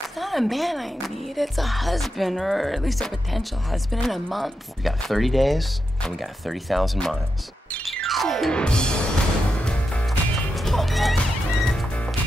It's not a man I need, it's a husband, or at least a potential husband in a month. We got 30 days, and we got 30,000 miles.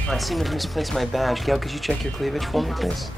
I seem to have misplaced my badge. Gail, could you check your cleavage for me, please?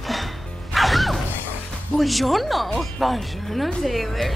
Buongiorno. Buongiorno, Taylor.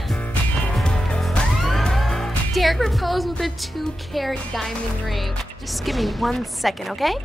Derek proposed with a two carat diamond ring. Just give me one second, okay?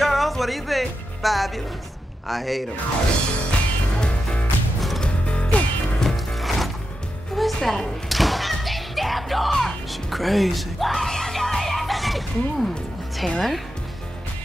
Girls, what do you think? Fabulous? I hate them. Who is that? Out this damn door! She crazy. Why are you happy? Ooh, Taylor?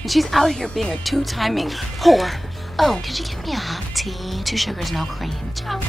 And she's out here being a two-timing whore. Oh, could you give me a hot tea? Two sugars, no cream. Ciao.